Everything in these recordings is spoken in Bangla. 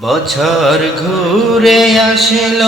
বছর ঘুরে আসিল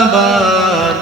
আবার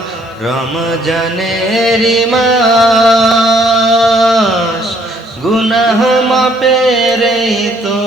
রমজানের মাস। গুনাহ মাপের তো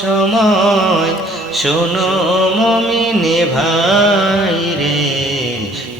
সময়। শোনো মমিনে ভাই রে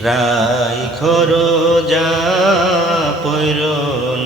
রাই খরো যা পৈর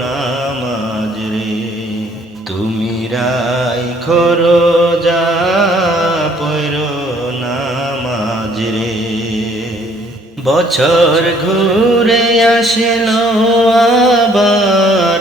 নামাজ রে। তুমি রাই খরো যা পৈর নামাজ রে। বছর ঘুরে আসিল আবার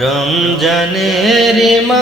রমজানের মাস।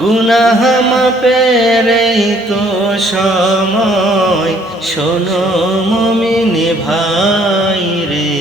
গুনাহ মাপের এই তো সময়, শোনো মমিনে ভাই রে।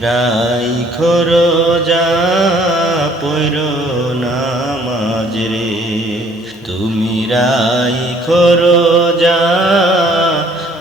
রাই খরো যা পৈর তুমি রাই খরো যা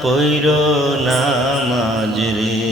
পৈর নামাজ রে।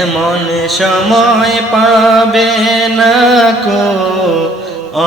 এমন সময় পাবে না কো,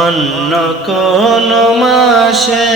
অন্য কোন মাসে।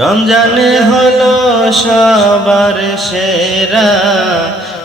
রমজানে হলো সবার সেরা,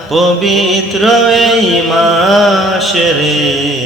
পবিত্র এই মাস রে।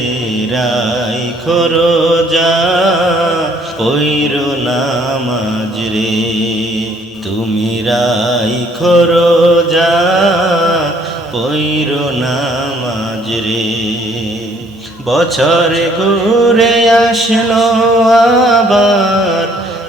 রাই খরো যা পৈর নামাজ রে। তুমি রাই খরো যা পৈর নামাজ রে। বছর ঘুরে আসলো আবার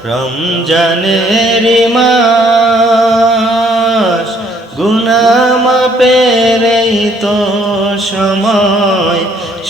রমজানের মাস। গুনামাপের এই তো সময়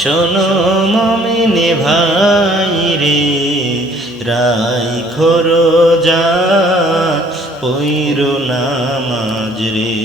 শোনো মমিনে ভাই রে, রাই খরো যা পৈর নামাজ রে।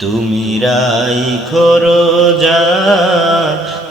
তুমি রাই খরো যা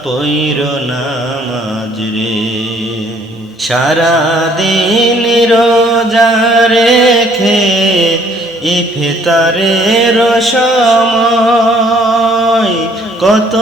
পৈর নামাজ রে। সারা দিন রোজা রেখে ইফতারের সময় কত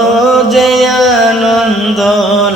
যে আনন্দ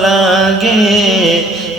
লাগে।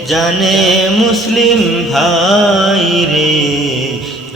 জানে মুসলিম ভাই রে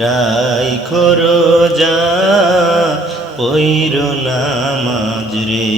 রাই খরো যা, পৈর নামাজ রে।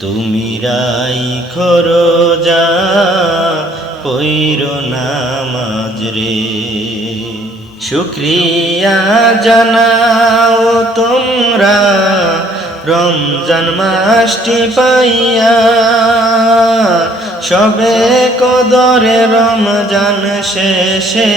তুমি রাই খরো যা, পৈর নামাজ রে। শুক্রিয়া জানাও তোমরা রমজান মাসটি পাইয়া সবে কদরে রমজান শেষে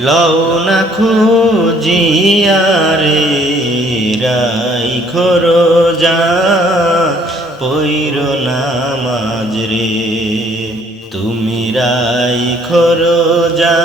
লও না খুজিয়া রে, রাই খরো যা পৈর নামাজ রে। তুমি রাই খরো যা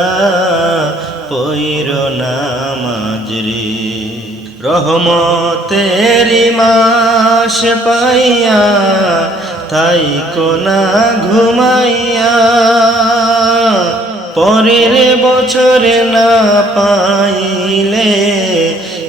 পৈর নামাজ রে। রহমতেরি মাস পাইয়া তাই কোনা ঘুমাইয়া। পরের বছরে না পাইলে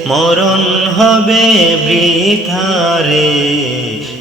মরণ হবে বৃথারে।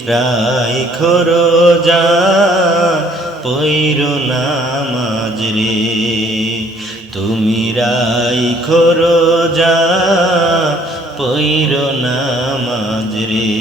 রাই খরো যা পৈর নামাজ রে। তুমি খরো যা পৈর নামাজ রে।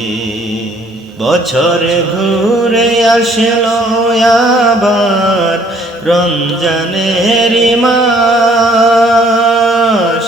বছর ঘুরে আসলো আবার রমজানের মাস।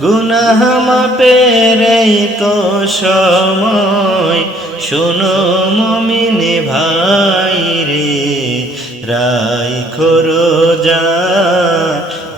গুনাহ মাপের তো সময়, শোনো মমিনে ভাই রে। রাই খরো যা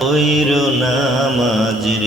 পৈর নামাজ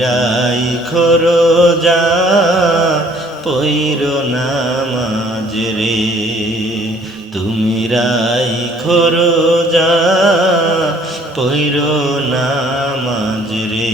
রাই খরো যা পৈর নামাজ রে। তুমি রাই খরো যা পৈর নামাজ রে।